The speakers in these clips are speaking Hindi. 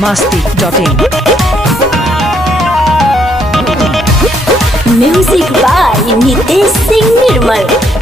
masti.in. Music by Nitesh Singh Nirmal.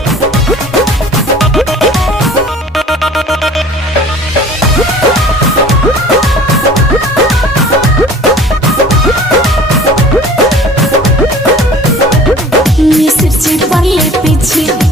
पीछे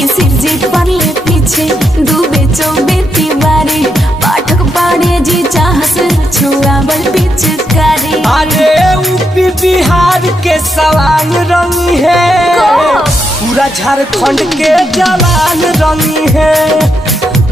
हो से पड़ले पीछे डूबे जो बेतीवारी पाठक पाड़े जी चाहस छुआवल पिचकारी। अरे यूपी बिहार के सवाल रंग है। पूरा झारखंड के जवान रंग है।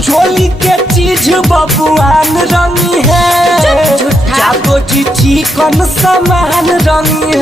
चोली के चीज़ बबुआन रंग है। जादो जी चिकन समान रंग